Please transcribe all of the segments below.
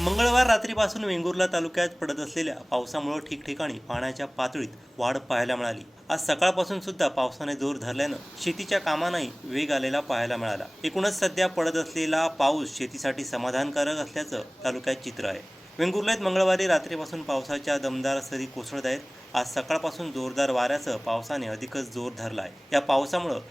मंगळवार रात्रीपासून वेंगुर्ला तालुक्यात पडत असलेल्या पावसामुळे ठिकठिकाणी पाण्याच्या पातळीत वाढ पाहायला मिळाली. आज सकाळपासून सुद्धा पावसाने जोर धरल्यानं शेतीच्या कामांनाही वेग आलेला पाहायला मिळाला. एकूणच सध्या पडत असलेला पाऊस शेतीसाठी समाधानकारक असल्याचं तालुक्यात चित्र आहे. वेंगुर्ल्यात मंगळवारी रात्रीपासून पावसाच्या दमदार सरी कोसळत आहेत. आज सकाळपासून जोरदार वाऱ्यासह पावसाने अधिकच जोर धरला आहे या पावसामुळं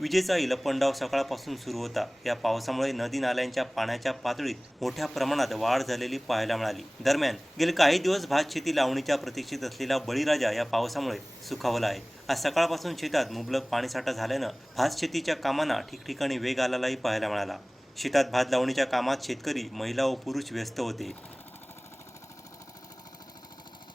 विजेचाही लपंडाव सकाळपासून सुरू होता. या पावसामुळे नदी नाल्यांच्या पाण्याच्या पातळीत मोठ्या प्रमाणात वाढ झालेली पाहायला मिळाली. दरम्यान गेले काही दिवस भात शेती लावणीच्या प्रतीक्षेत असलेला बळीराजा या पावसामुळे सुखावला आहे. आज सकाळपासून शेतात मुबलक पाणीसाठा झाल्यानं भात शेतीच्या कामांना ठिकठिकाणी वेग आलेलाही पाहायला मिळाला. शेतात भात लावणीच्या कामात शेतकरी महिला व पुरुष व्यस्त होते.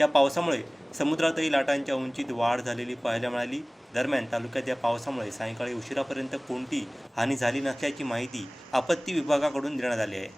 या पावसामुळे समुद्रातही लाटांच्या उंचीत वाढ झालेली पाहायला मिळाली. दरम्यान तालुक्यात या पावसामुळे सायंकाळी उशिरापर्यंत कोणती हानी झाली नसल्याची माहिती आपत्ती विभागाकडून देण्यात आली आहे.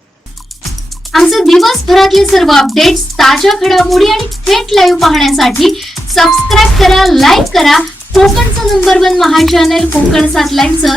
आमचे दिवसभरातले सर्व अपडेट्स ताज्या घडामोडी आणि थेट लाईव्ह पाहण्यासाठी सबस्क्राईब करा लाईक करा. कोकणचं नंबर वन महा चॅनल कोकण सात लाईनचं